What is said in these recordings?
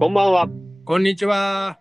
こんばんは。こんにちは。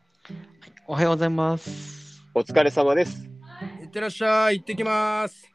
おはようございます。お疲れ様です。いってらっしゃい。行ってきます。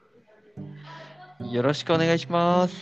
よろしくお願いします。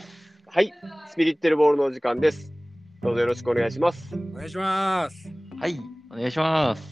はい、スピリッテルボールのお時間です。どうぞよろしくお願いします。お願いします。はい、お願いします。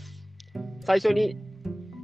最初に、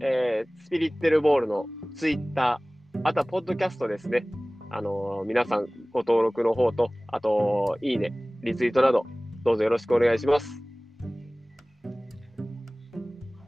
えースピリッテルボールのツイッター、あとはポッドキャストですね。あのー皆さんご登録の方と、あと、いいね、リツイートなど、どうぞよろしくお願いします。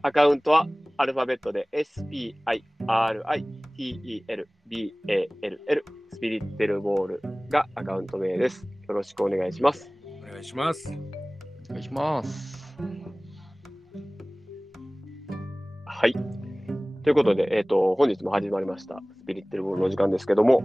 アカウントはアルファベットで SPIRITELBALL スピリッテルボールがアカウント名です。よろしくお願いします。お願いします。お願いします。はい。ということで、えっ、と、本日も始まりました、スピリッテルボールの時間ですけども、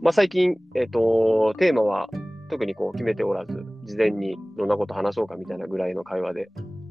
まあ、最近、えっ、と、テーマは特にこう決めておらず、事前にどんなこと話そうかみたいなぐらいの会話で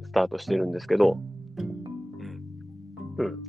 スタートしてるんですけど、うん。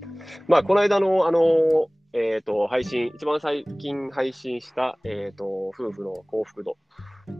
まあ、この間の、あの、えっ、と、配信、一番最近配信した、えっ、と、夫婦の幸福度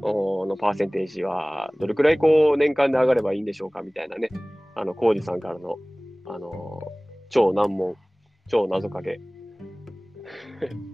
おのパーセンテージは、どれくらいこう、年間で上がればいいんでしょうかみたいなね、あの、コウジさんからの、あの、超難問、超謎かけ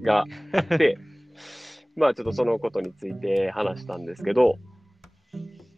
があって、まあ、ちょっとそのことについて話したんですけど、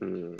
うん。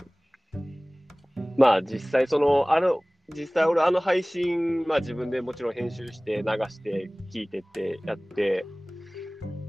まあ、実際、その、あの、実際俺あの配信、まあ自分でもちろん編集して流して聞いてってやって、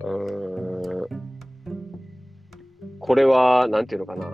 うーん、これはなんていうのかな、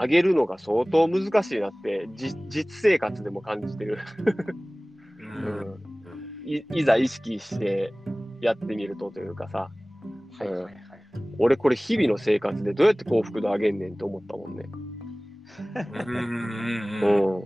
上げるのが相当難しいなって、じ実生活でも感じてる、うん。い。いざ意識してやってみるとというかさ、はいはいはい。俺これ日々の生活でどうやって幸福度上げんねんと思ったもんね。うんうん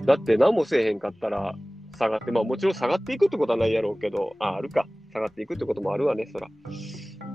うんだって何もせえへんかったら下がって、まあもちろん下がっていくってことはないやろうけど、あ、あるか。下がっていくってこともあるわね、そら。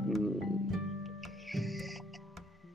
うん。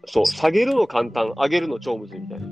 そう、下げるの簡単、上げるの超むずいみたいな。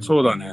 そうだね。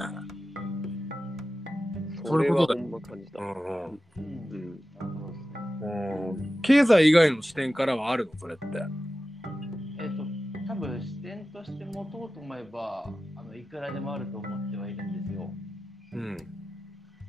そそういうことだれはほんま感じた。うんうん。うん経済以外の視点からはあるの？それって。えっ、と、多分として持とうと思えば、あのいくらでもあると思ってはいるんですよ。うん。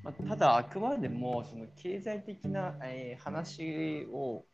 まあ、ただ、あくまでもその経済的な、えー話を、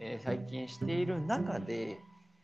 えー最近している中で、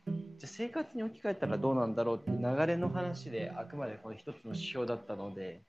じゃあ生活に置き換えたらどうなんだろうっていう流れの話で、あくまでこの一つの指標だったので、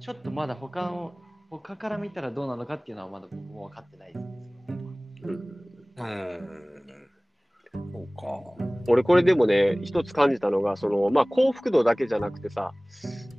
ちょっとまだ他の他から見たらどうなのかっていうのはまだ僕も分かってないです。うんうん。そうか。俺これでもね、一つ感じたのが、その、まあ幸福度だけじゃなくてさ、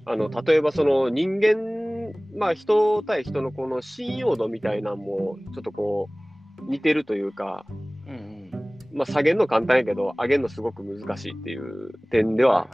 あの、例えばその人間、まあ人対人のこの信用度みたいなのも、ちょっとこう、似てるというか、うんうん。まあ下げるの簡単やけど、上げるのすごく難しいっていう点では、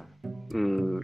うん、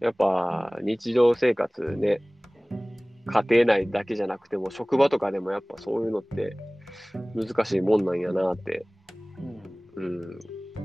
やっぱ日常生活ね、家庭内だけじゃなくても、職場とかでもやっぱそういうのって難しいもんなんやなって、うん。うん、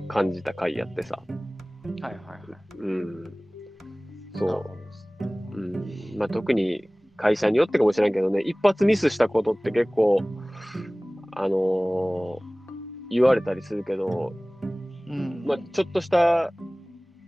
感じた回やってさ。はいはいはい。うん、そう、うんまあ、特に会社によってかもしれんけどね、一発ミスしたことって結構、あのー言われたりするけど、うんまあ、ちょっとした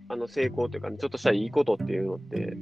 あの成功というか、ね、ちょっとしたいいことっていうのって、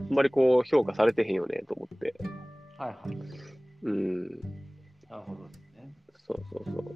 あんまりこう評価されてへんよねと思って、はいはい。うん、なるほどですね。そうそうそう。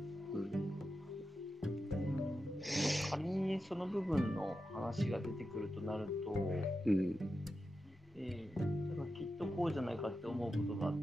仮にその部分の話が出てくるとなると、うん、えー、かきっとこうじゃないかって思うことがあって、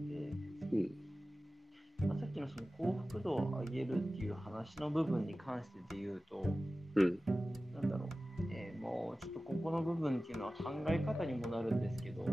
うん、まあ、さっきのその幸福度を上げるっていう話の部分に関してで言うと、うん、なんだろう、えーもうちょっとここの部分っていうのは考え方にもなるんですけど、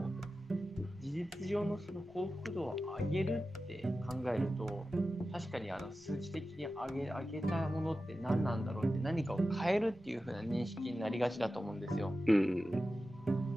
事実上のその幸福度を上げるって考えると、確かにあの数値的に上げ上げたものって何なんだろうって何かを変えるっていう風な認識になりがちだと思うんですよ。うん、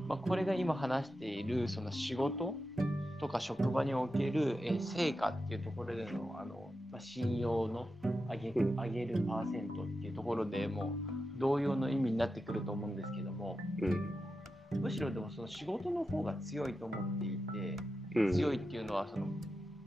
まあ、これが今話しているその仕事とか職場における、えー成果っていうところでのあの、まあ、信用の上げうん。上げるパーセントっていうところでもう同様の意味になってくると思うんですけども。うん、むしろでもその仕事の方が強いと思っていてうん、強いっていうのはその、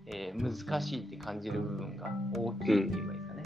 えー難しいって感じる部分が大きいって言えばいいですかね。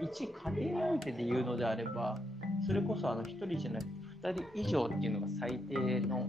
一家庭においてで言うのであれば、それこそあの1人じゃなくて2人以上っていうのが最低の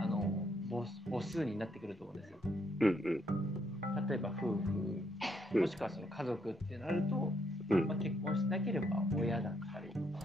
あの母母数になってくると思うんですよ。うんうん。例えば夫婦、うんもしくはその家族ってなると、うんまあ、結婚しなければ親だったりとか、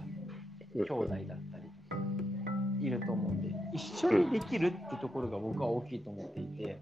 兄弟だったりとかいると思うんで、一緒にできるってところが僕は大きいと思っていて、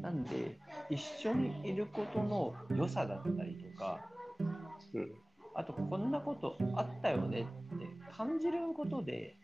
なんで、一緒にいることの良さだったりとか、あとこんなことあったよねって感じることで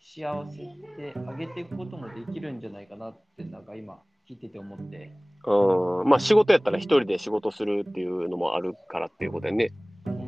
幸せって上げていくこともできるんじゃないかなってなんか今聞いてて思って、うん。まあ仕事やったら一人で仕事するっていうのもあるからっていうことでね。うん、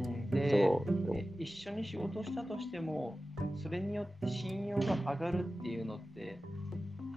そう。で一緒に仕事をしたとしてもそれによって信用が上がるっていうのって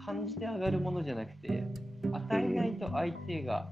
感じて上がるものじゃなくて与えないと相手が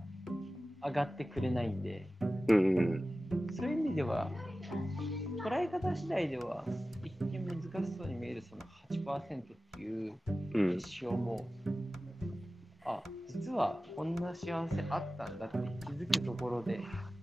上がってくれないんで、うんうん。そういう意味では、捉え方次第では、一見難しそうに見えるその8%っていううん。指標も、あ、実はこんな幸せあったんだって気づくところで、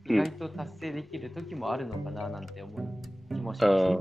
意外と達成できる時もあるのかななんて思う気もしまうん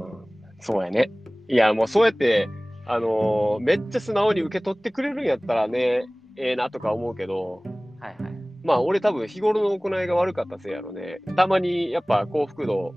しそうやね。いや、もうそうやって、あのーめっちゃ素直に受け取ってくれるんやったらね、ええなとか思うけど、た。はいはい。まあ俺多分日頃の行いが悪かったせいやろね。たまにやっぱ幸福度、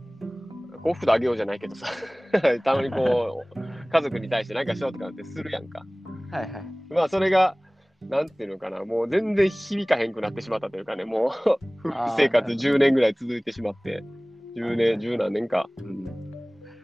幸福度上げようじゃないけどさ、たまにこう、家族に対して何かしようとかってするやんか。はいはい。まあそれが、なんていうのかな、もう全然響かへんくなってしまったというかね、もう生活10年ぐらい続いてしまって、10年、10何年か。うん、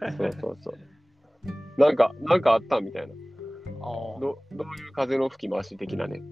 そうそうそう。なんか、なんかあったみたいな。あどどういう風の吹き回し的なね。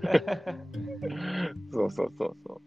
そうそうそうそう。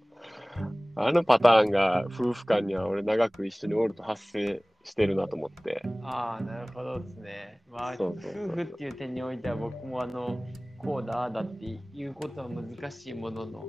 あのパターンが夫婦間には俺長く一緒におると発生してるなと思って。あー、なるほどですね。まあ、そうそうそう夫婦っていう点においては僕もあの、こうだ、だっていうことは難しいものの、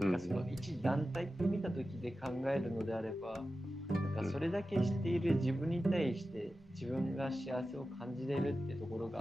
なんかその一団体って見た時で考えるのであれば、なんかそれだけ知っている自分に対して自分が幸せを感じれるってところが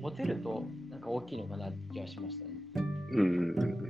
持てるとなんか大きいのかなって気がしましたね。うんうんうん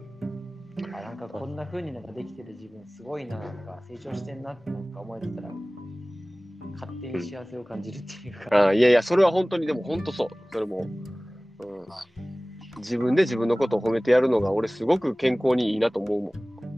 あなんかこんな風になんかできてる自分すごいなとか成長してんなってなんか思えてたら勝手に幸せを感じるっていうか。あいやいや、それは本当に、でも本当そう。それも、うん、自分で自分のことを褒めてやるのが俺すごく健康にいいなと思うもん、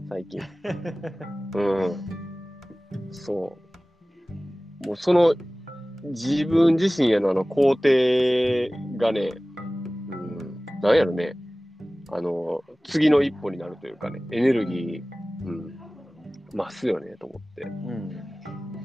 最近。うん。そう。もうその自分自身へのあの肯定がね、うん、なんやろね、あの、次の一歩になるというかね、エネルギー、うん、増すよねと思って。うん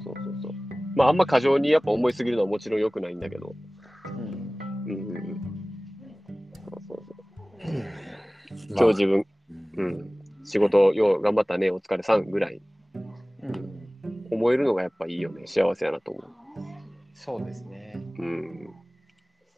そうそうそう。まあ、あんま過剰にやっぱ思いすぎるのはもちろん良くないんだけど。今日自分、うんうん、仕事よう頑張ったね、お疲れさんぐらいうん思えるのがやっぱいいよね。幸せやなと思う。そうですね。うん。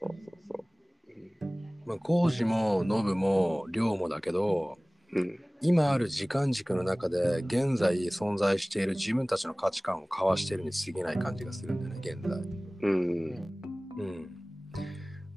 そうそうそう。まあ、工事もノブも量もだけどうん。今ある時間軸の中で現在存在している自分たちの価値観を交わしているに過ぎない感じがするんだよね現在。うん。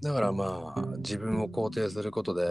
うん、だからまあ自分を肯定することで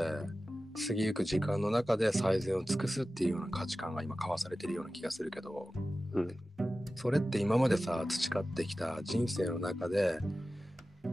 過ぎゆく時間の中で最善を尽くすっていうような価値観が今交わされてるような気がするけどうん。それって今までさ培ってきた人生の中で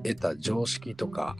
得た常識とか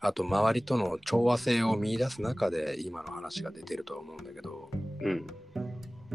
あと周りとの調和性を見出す中で今の話が出てると思うんだけどうん。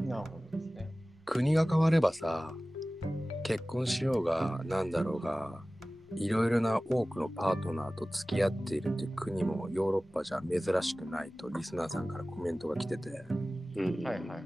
なるほどですね。国が変わればさ結婚しようがなんだろうがいろいろな多くのパートナーと付き合っているっていう国もヨーロッパじゃ珍しくないとリスナーさんからコメントが来ててうん。はいはい。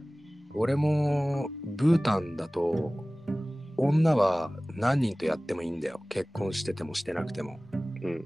俺もブータンだと女は何人とやってもいいんだよ結婚しててもしてなくてもうん。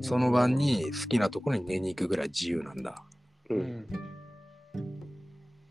その晩に好きなところに寝に行くぐらい自由なんだう。うんん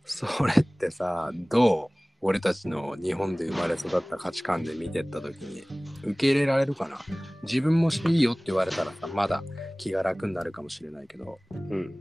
それってさどう？俺たちの日本で生まれ育った価値観で見てった時に受け入れられるかな？自分もしていいよって言われたらさまだ気が楽になるかもしれないけどうん。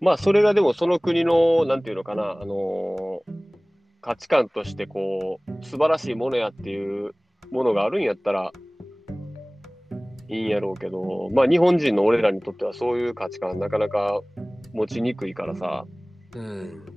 まあ、それがでもその国の、なんていうのかな、あのー価値観として、こう、素晴らしいものやっていうものがあるんやったら、いいんやろうけど、まあ、日本人の俺らにとってはそういう価値観、なかなか持ちにくいからさ、うん。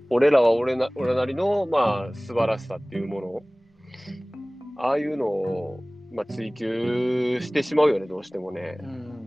俺らは俺な俺なりの、まあ、素晴らしさっていうもの、ああいうのを、まあ、追求してしまうよね、どうしてもね。うん。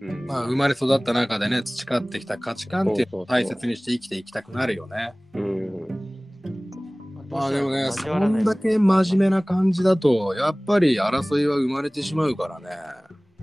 うん、まあ、生まれ育った中でね、培ってきた価値観っていうのを大切にして生きていきたくなるよね。うん、まあでもね、そんだけ真面目な感じだと、やっぱり争いは生まれてしまうからね。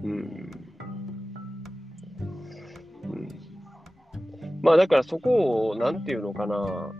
うん。まあだからそこを、なんていうのかな、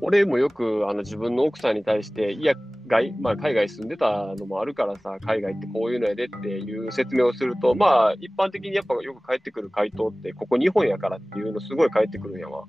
俺もよくあの自分の奥さんに対して、いや、外まあ、海外住んでたのもあるからさ、海外ってこういうのやでっていう説明をすると、まあ一般的にやっぱよく返ってくる回答って、ここ日本やからっていうのすごい返ってくるんやわ。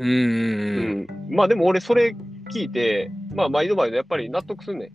うん。うん、まあでも俺それ聞いて、まあ毎度毎度やっぱり納得すんね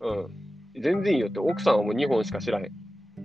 ん。うん。全然いいよって、奥さんはもう日本しか知らへ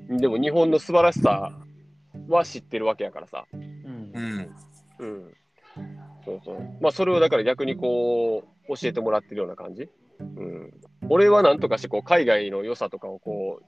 ん。でも日本の素晴らしさは知ってるわけやからさ。まあそれをだから逆にこう、教えてもらってるような感じ？うん。俺はなんとかしてこう、海外の良さとかをこう、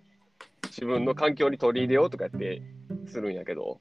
自分の環境に取り入れようとかやってするんやけど、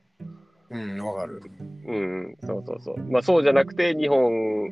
うん、わかる。うん、そうそうそう。まあそうじゃなくて、日本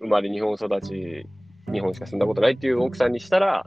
生まれ、日本育ち、日本しか住んだことないっていう奥さんにしたら、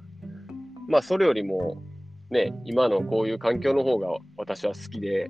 まあそれよりも、ね、今のこういう環境の方が私は好きで、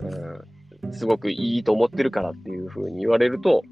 うん、すごくいいと思ってるからっていうふうに言われると、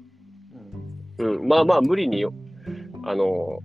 うん、まあまあ無理に、あの、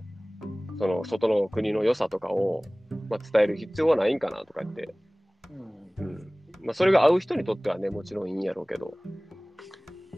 その外の国の良さとかを、まあ、伝える必要はないんかなとかって、うん。うん。まあ、それが合う人にとってはね、もちろんいいんやろうけど、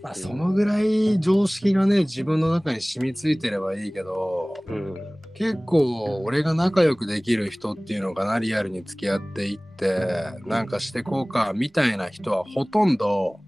まあ、そのぐらい常識がね、自分の中に染みついてればいいけど、うん、結構俺が仲良くできる人っていうのかな、リアルに付き合っていって、なんかしてこうか、みたいな人はほとんど、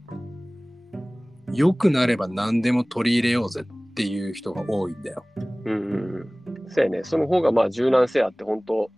良くなれば何でも取り入れようぜっていう人が多いんだよ。うんうんうん。そうやね。その方がまあ柔軟性あって、本当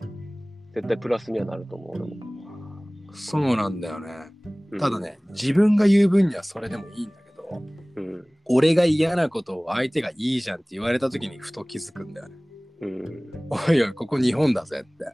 絶対プラスにはなると思う。そうなんだよね。うんただ。ね、自分が言う分にはそれでもいいんだけど、うん。俺が嫌なことを相手がいいじゃんって言われた時にふと気づくんだよね。うん。おいおい、ここ日本だぜって。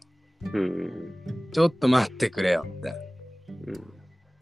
うん。ちょっと待ってくれよって。うん。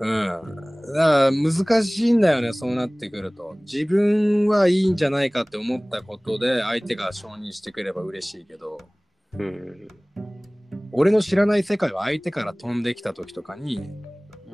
うん。だから難しいんだよね、そうなってくると。自分はいいんじゃないかって思ったことで相手が承認してくれば嬉しいけど、うん。俺の知らない世界は相手から飛んできた時とかに、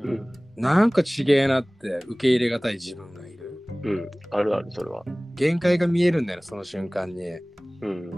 うん。なんかちげえなって受け入れがたい自分がいる。うん。あるある、それは。限界が見えるんだよね、その瞬間に。うん。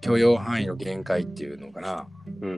許容範囲の限界っていうのかな。うん。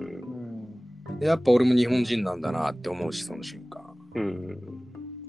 うん。でやっぱ俺も日本人なんだなって思うし、その瞬間。うん。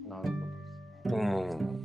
なるほど。うん。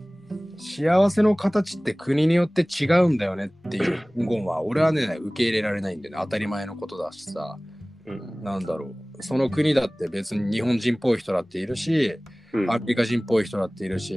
幸せの形って国によって違うんだよねっていう文言は俺はね受け入れられないんでね当たり前のことだしさうん。なんだろうその国だって別に日本人っぽい人だっているしうん。アメリカ人っぽい人だっているし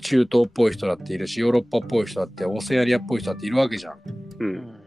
中東っぽい人だっているしヨーロッパっぽい人だってオセアリアっぽい人だっているわけじゃんう。うんん。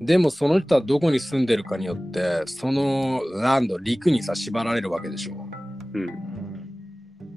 でもその人はどこに住んでるかによってそのランド陸にさ縛られるわけでしょうん。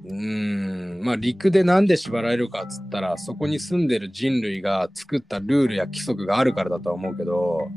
うーんまあ陸でなんで縛られるかっつったらそこに住んでる人類が作ったルールや規則があるからだとは思うけど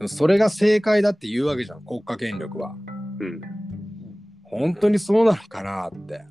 うん。それが正解だって言うわけじゃん国家権力はうん。本当にそうなのかなって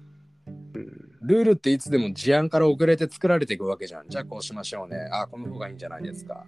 うん。ルールっていつでも事案から遅れて作られていくわけじゃんじゃあこうしましょうねあこの方がいいんじゃないですか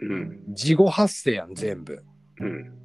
うん。事後発生やん全部うん。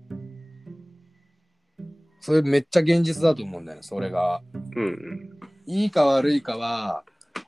それめっちゃ現実だと思うんだよねそれがうん。いいか悪いかは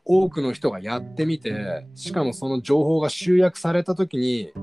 多くの人がやってみてしかもその情報が集約された時に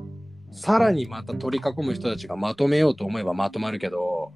さらにまた取り囲む人たちがまとめようと思えばまとまるけど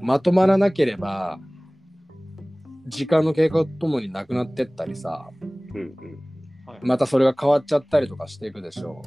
まとまらなければ時間の経過とともになくなってったりさうん。はい。またそれが変わっちゃったりとかしていくでしょ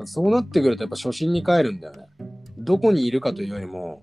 う、そうなってくるとやっぱ初心に帰るんだよねどこにいるかというよりも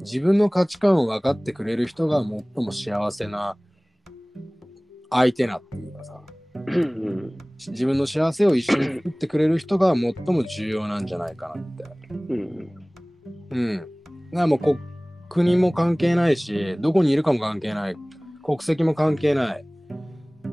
自分の価値観を分かってくれる人が最も幸せな相手なっていうかさうん。自分の幸せを一緒に作ってくれる人が最も重要なんじゃないかなってうん。うんだからもうこ国も関係ないしどこにいるかも関係ない国籍も関係ない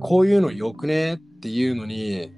こういうのよくねっていうのに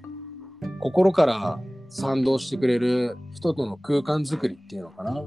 心から賛同してくれる人との空間づくりっていうのかな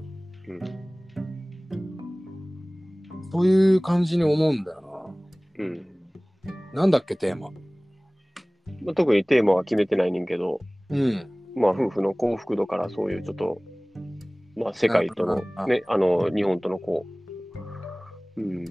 そういう感じに思うんだようん。なんだっけ、テーマ。まあ、特にテーマは決めてないねんけど、うん。まあ、夫婦の幸福度からそういうちょっと、まあ、世界とのね、あの、日本とのこう、うん、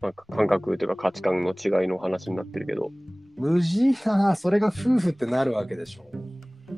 まあ、感覚というか価値観の違いの話になってるけど、無事な、それが夫婦ってなるわけでしょ。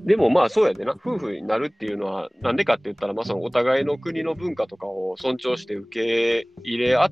でもまあそうやでな、夫婦になるっていうのは、なんでかって言ったら、まあそのお互いの国の文化とかを尊重して受け入れ合っ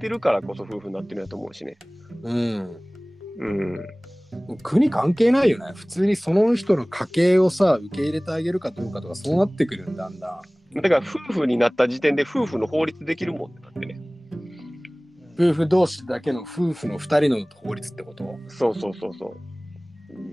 てるからこそ夫婦になってるんやと思うしね。うん。うん。国関係ないよね。普通にその人の家計をさ、受け入れてあげるかどうかとか、そうなってくるんだんだん。だから夫婦になった時点で夫婦の法律できるもんってなってね。夫婦同士だけの夫婦の二人の法律ってこと？そうそうそうそ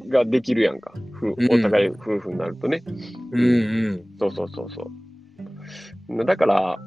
う。ができるやんか。お互い夫婦になるとね。うんうん。そうそうそうそう。だから、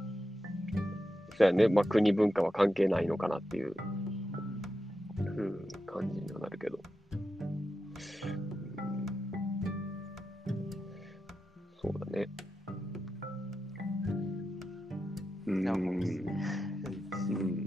そうやね、まあ、国文化は関係ないのかなっていう、うん、感じにはなるけど。うんそうだね。うん。うん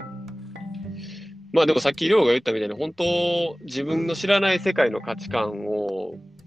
まあでもさっき亮が言ったみたいに本当自分の知らない世界の価値観を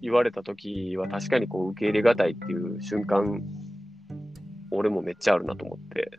言われた時は確かにこう受け入れがたいっていう瞬間俺もめっちゃあるなと思って。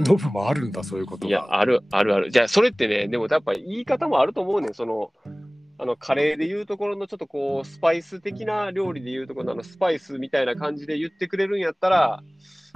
ノブもあるんだ、そういうことが。いやあるあるある。じゃあそれってねでもやっぱり言い方もあると思うねん。そのあのカレーでいうところのちょっとこうスパイス的な料理でいうところのあのスパイスみたいな感じで言ってくれるんやったら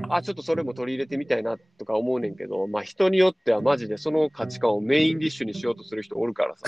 あちょっとそれも取り入れてみたいなとか思うねんけどまあ人によってはマジでその価値観をメインディッシュにしようとする人おるからさ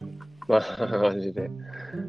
まあ マジで。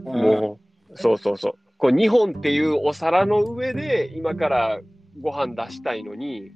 もうそうそうそう。こう日本っていうお皿の上で今からご飯出したいのに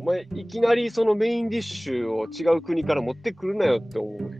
お前いきなりそのメインディッシュを違う国から持ってくるなよって思う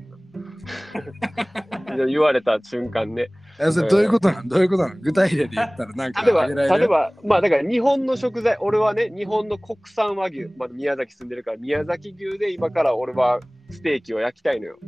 言われた瞬間ね。えそれどういうことなの？どういうことなの？具体例で言ったらなんか。例えば例えばまあだから日本の食材俺はね日本の国産和牛、まあ、宮崎住んでるから宮崎牛で今から俺はステーキを焼きたいのよ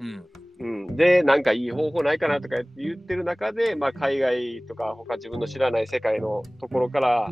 うん。うん、で、なんかいい方法ないかなとか言ってる中で、まあ、海外とか他自分の知らない世界のところから、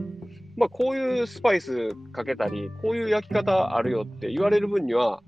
まあ、こういうスパイスかけたり、こういう焼き方あるよって言われる分には、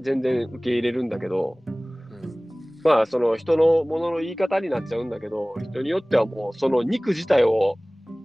全然受け入れるんだけど、うん。まあ、その人のものの言い方になっちゃうんだけど、人によってはもう、その肉自体を、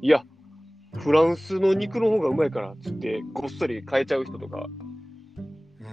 いや、フランスの肉の方がうまいからっつって、ごっそり変えちゃう人とか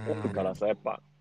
おるからさ、やっぱ。うん、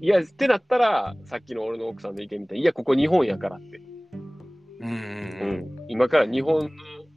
いや、ってなったら、さっきの俺の奥さんの意見みたいに、いや、ここ日本やからって。うんうんうん、今から日本の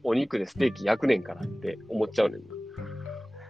お肉でステーキ焼くねんからって思っちゃうねんな。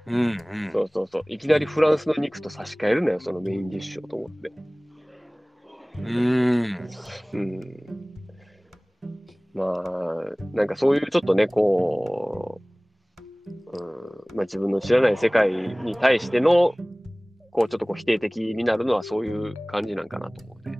うんうんそうそうそう。いきなりフランスの肉と差し替えるなよ、そのメインディッシュをと思って。うんうん。まあ、なんかそういうちょっとね、こう、うんまあ、自分の知らない世界に対しての、こう、ちょっとこう否定的になるのはそういう感じなんかなと思うね。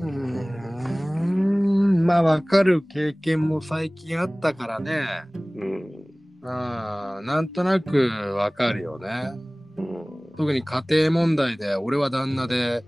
うん。んまあわかる経験も最近あったからねうん。あーなんとなくわかるよねうん。特に家庭問題で俺は旦那で、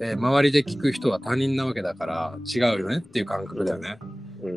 えー周りで聞く人は他人なわけだから違うよねっていう感覚だよねう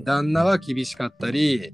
ん。旦那は厳しかったり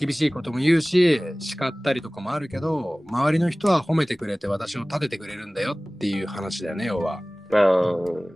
厳しいことも言うし叱ったりとかもあるけど周りの人は褒めてくれて私を立ててくれるんだよっていう話だよね要は。まあ、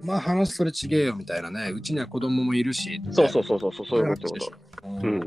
まあ話それちげえよみたいなねうちには子供もいるしそうそうそうそうそう、そういうこと。うん。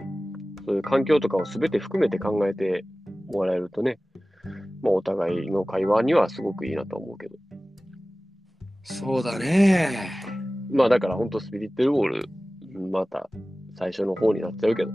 そういう環境とかを全て含めて考えてもらえるとね、まあ、お互いの会話にはすごくいいなと思うけど。そうだね。まあだから本当スピリットルボール、また最初の方になっちゃうけど、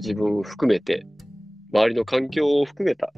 自分含めて、周りの環境を含めた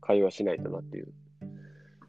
会話しないとなっていう。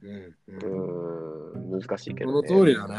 うんうーん、難しいけど、その通りだね。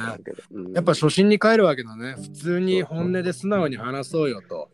うん。やっぱ初心に帰るわけだね。普通に本音で素直に話そうよと。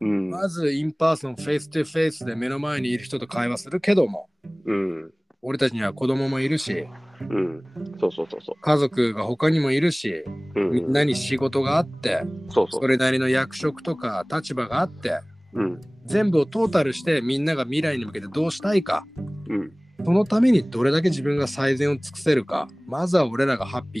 うん、まず in person face to face で目の前にいる人と会話するけども。うん、俺たちには子供もいるし。うん、そうそうそうそ家族が他にもいるし。う。うん、みんなに仕事があって。そうそう。そ。れなりの役職とか立場があってうん、全部をトータルしてみんなが未来に向けてどうしたいかうん、そのためにどれだけ自分が最善を尽くせるかまずは俺らがハッピ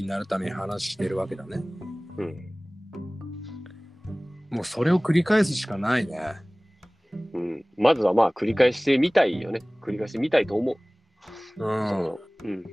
ーになるために話してるわけだねうん。もうそれを繰り返すしかないねうん、まずはまあ繰り返してみたいよね。繰り返してみたいと思う。うん。そのうん、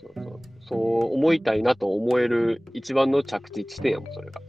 そうそうそう思いたいなと思える一番の着地地点やもん、それが。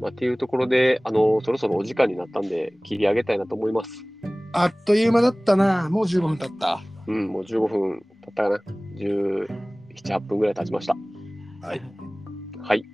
まあ、っていうところで、あのそろそろお時間になったんで、切り上げたいなと思います。あっという間だったな。もう15分経った。うん、もう15分経ったかな。17、8分ぐらい経ちました。はい。はい。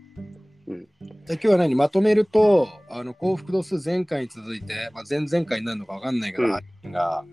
で今日は何？まとめると、あの幸福度数前回に続いて、まあ、前々回になるのか分かんないけど、うんが、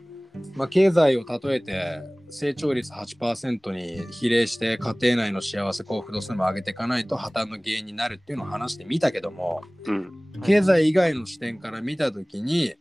まあ、経済を例えて成長率8%に比例して家庭内の幸せ幸福度数も上げていかないと破綻の原因になるっていうのを話してみたけどもうん、経済以外の視点から見た時に、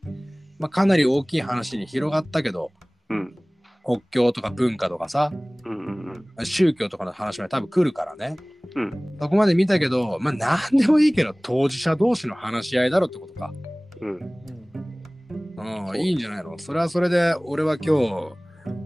まあ、かなり大きい話に広がったけどうん、国境とか文化とかさうん、うん、宗教とかの話まで多分来るからね。うん、そこまで見たけどまあ何でもいいけど当事者同士の話し合いだろってことか。うん、うん、いいんじゃないの？それはそれで俺は今日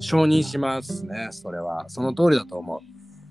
承認しますねそれはその通りだと思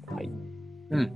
うはい。うん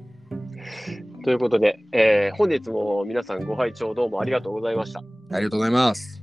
ということで、えー本日も皆さんご拝聴どうもありがとうございました。ありがとうございます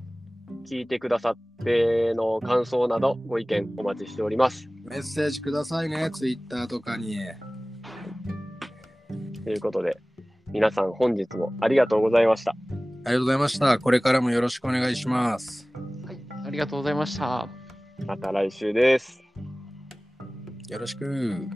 聞いてくださっての感想などご意見お待ちしております。メッセージくださいねツイッターとかにということで、皆さん本日もありがとうございました。ありがとうございましたこれからもよろしくお願いしますはい、ありがとうございました。また来週です。よろしく